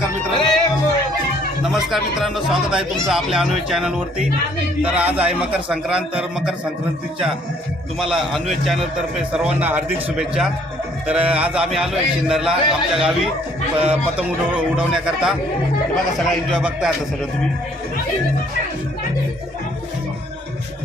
नमस्कार मित्रांनो. नमस्कार मित्रांनो स्वागत आहे तुमचं आपल्या अन्वेष चॅनलवरती तर आज आहे मकर संक्रांत तर मकर संक्रांतीच्या तुम्हाला अन्वेष चॅनलतर्फे सर्वांना हार्दिक शुभेच्छा. तर आज आम्ही आलो आहे शिन्नरला आमच्या गावी प- पतंग उडव उडवण्याकरता. हे बघा सगळा एन्जॉय बघताय आता सगळं तुम्ही.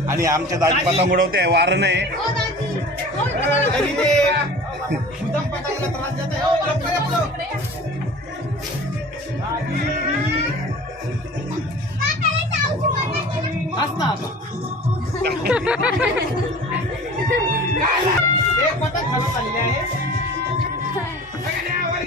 आणि आमच्या दाजी पतंग उडवते वारं नाही.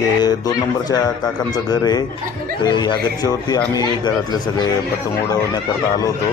ते दोन नंबरच्या काकांचं घर आहे तर ह्या गच्चीवरती आम्ही घरातले सगळे पतंग उडवण्याकरता आलो होतो.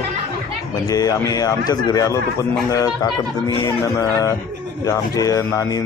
म्हणजे आम्ही आमच्याच घरी आलो होतो पण मग काकांनी त्यांनी आमचे नानी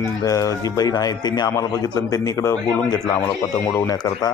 जी बहीण आहे त्यांनी आम्हाला बघितलं आणि त्यांनी इकडं बोलून घेतलं आम्हाला पतंग उडवण्याकरता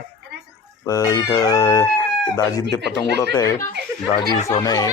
तर इथं दाजीन ते पतंग उडवत आहे. दाजी सोनं आहे.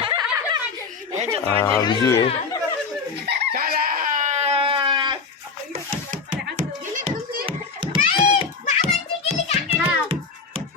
विजू आहे.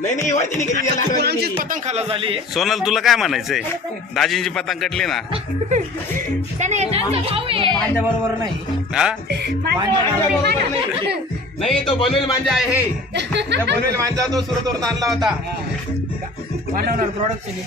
नाही पतंग खाला झाली. सोनल तुला काय म्हणायचंय? दाजींची पतंग कटली ना. माझ्या बरोबर नाही. हा? नाही. तो बनवेल मांजा आहे. त्या बनवेल मांजा तो सुरतवरून आणला होता. बनवणार प्रोडक्शन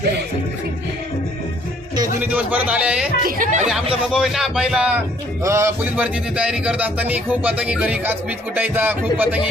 ते जुने दिवस परत आले आहे. आणि आमचा बाबा आहे ना पहिला पोलीस भरतीची तयारी करत असताना खूप पतंगी घरी काच पीच कुटायचा खूप पतंगी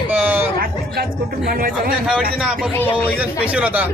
खावडीचे ना बबू भाऊ एकदम स्पेशल होता.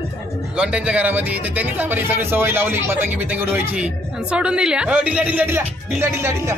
जोंट्यांच्या घरामध्ये तर त्यांनीच आम्हाला ही सगळी सवय लावली पतंगी बितंगी उडवायची. आणि सोडून दिल्या? हो, डिल्ला डिल्ला डिल्ला डिल्ला डिल्ला डिल्ला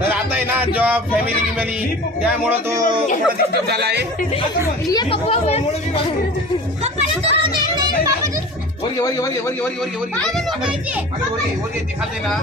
तर आता आहे ना जॉब फॅमिली गिमॅली त्यामुळं तो थोडा डिस्टर्ब झाला आहे. वर्गे वर्गे वर्गे वर्गे वर्गे वर्गे वर्गे वर्गे वर्गे वर्गे ते खाते ना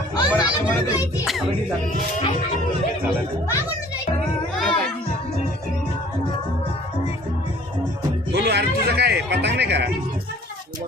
बोलू अरे तुझं काय? पतंग नाही का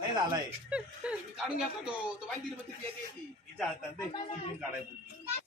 नाही झालाय काढून घ्या तो तो बांधील मग ती येते ती. हिच्या हातात दे. इथून काढायचं.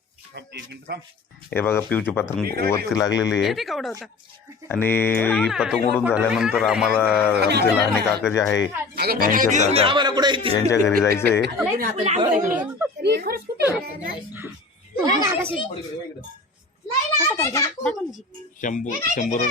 हे बघा पिऊची पतंग वरती लागलेली आहे आणि ही पतंग उडून झाल्यानंतर आम्हाला आमचे लहाने काका जे आहे यांच्या घरी जायचं आहे शंभर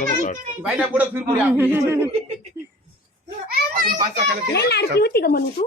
होती का म्हणून तू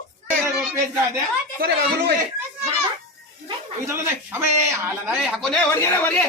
इधर देख अबे आला ना हाको ने वर गया वर गया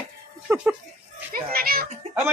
अबे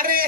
अरे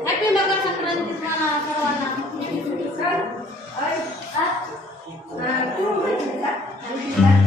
हैप्पी मकर संक्रांति तुम्हाला सर्वांना आई आ तू म्हणजे का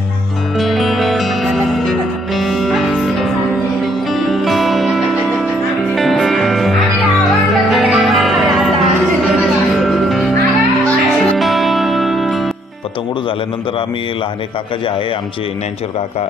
झाल्यानंतर आम्ही लहाने काका जे आहे आमचे ज्ञानशोर काका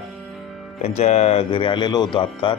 त्यांच्या घरी आलेलो होतो आत्ता.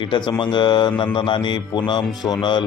तिथंच मग नंदनानी पूनम सोनल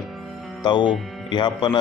ताऊ ह्या पण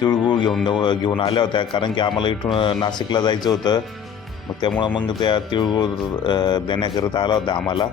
तिळगुळ घेऊन घेऊन आल्या होत्या. कारण की आम्हाला इथून नाशिकला जायचं होतं. मग त्यामुळं मग त्या तिळगुळ देण्याकरिता आला होता आम्हाला.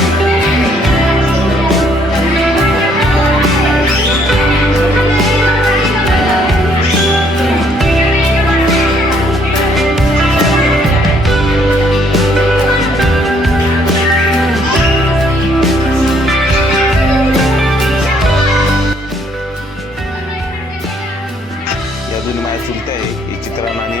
बाजूने माझ्या चुलत आहे. चित्रानानी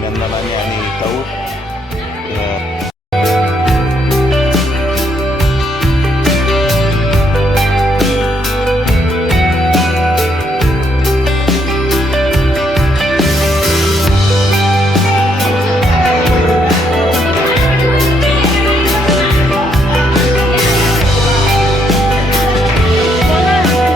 नंदनानी आणि ताऊ.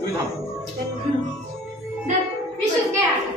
তুমি থামো বিশু কে আছে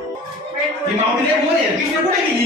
এই মাউন্টেনে ঘুরে বিশু ঘুরে গেলি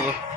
नको.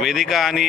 वेदिका आणि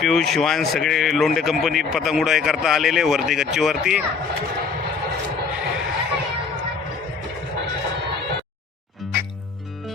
पियुष शिवान सगळे लोंढे कंपनी पतंग उडाई करता आलेले वरती गच्चीवरती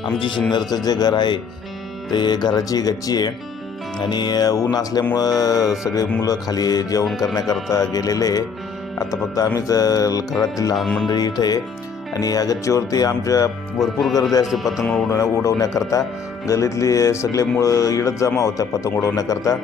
आमची शिन्नरचं जे घर आहे ते घराची गच्ची आहे. आणि ऊन असल्यामुळं सगळे मुलं खाली जेवण करण्याकरता गेलेले आहे. आता फक्त आम्हीच घरातील लहान मंडळी इथे आणि या गच्चीवरती आमच्या भरपूर गर्दी असते पतंग उडवण्या उडवण्याकरता. गलीतली सगळे मुळं इडत जमा होत्या पतंग उडवण्याकरता.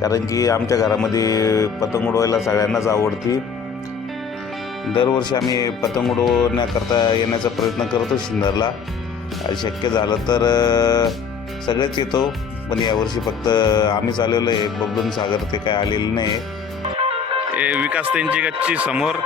कारण की आमच्या घरामध्ये पतंग उडवायला सगळ्यांनाच आवडती. दरवर्षी आम्ही पतंग उडवण्याकरता येण्याचा प्रयत्न करतो शिंदरला. शक्य झालं तर सगळेच येतो. पण यावर्षी फक्त आम्हीच आलेलो आहे. बबलून सागर ते काय आलेलं नाही हे विकास त्यांची गच्ची समोर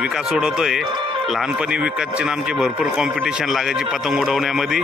विकास उडवतोय. लहानपणी विकासची नामची भरपूर कॉम्पिटिशन लागायची पतंग उडवण्यामध्ये.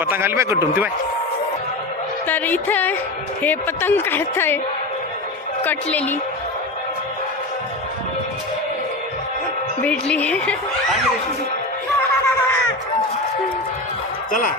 पतंग आली बाय कटून ती बाय तर इथं हे पतंग काढताय. कटलेली. भेटली. चला.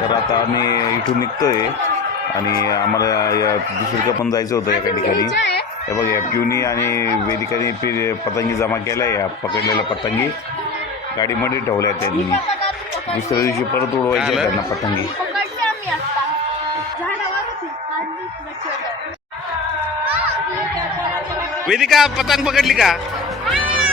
तर आता आम्ही इथून निघतोय आणि आम्हाला या दुसरीकडे पण जायचं होतं एका ठिकाणी. हे बघ या पिवनी आणि वेदिकाने पतंगी जमा केल्या या पकडलेल्या पतंगी. गाडीमध्ये ठेवल्या त्यांनी. दुसऱ्या दिवशी परत उडवायच्या झालं? त्यांना पतंगी. वेदिका पतंग पकडली का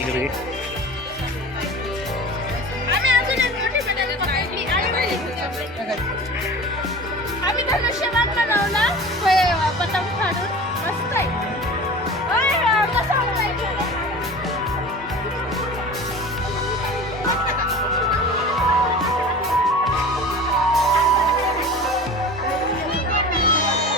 इकडे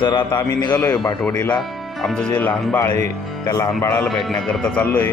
तर आता आम्ही निघालो आहे भाटवडीला आमचं जे लहान बाळ आहे त्या लहान बाळाला भेटण्याकरता चाललो आहे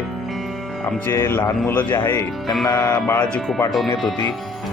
आमचे लहान मुलं जे आहे त्यांना बाळाची खूप आठवण येत होती.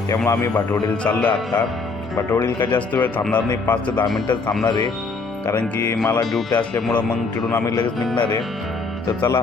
त्यामुळं आम्ही भाटवडीला चाललो आहे आत्ता भाटवडीला काय जास्त वेळ थांबणार नाही पाच ते दहा मिनटं थांबणार आहे. कारण की मला ड्युटी असल्यामुळं मग तिकडून आम्ही लगेच निघणार आहे. तर चला.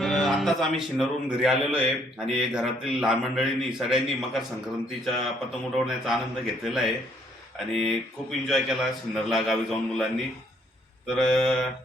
तर आत्ताच आम्ही शिन्नरहून घरी आलेलो आहे आणि घरातील लहान मंडळींनी सगळ्यांनी मकर संक्रांतीच्या पतंग उडवण्याचा आनंद घेतलेला आहे. आणि खूप एन्जॉय केला सिन्नरला गावी जाऊन मुलांनी. तर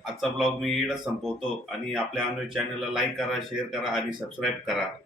आजचा ब्लॉग मी इकडंच संपवतो. आणि आपल्या अन्य चॅनलला लाईक करा शेअर करा आणि सबस्क्राईब करा.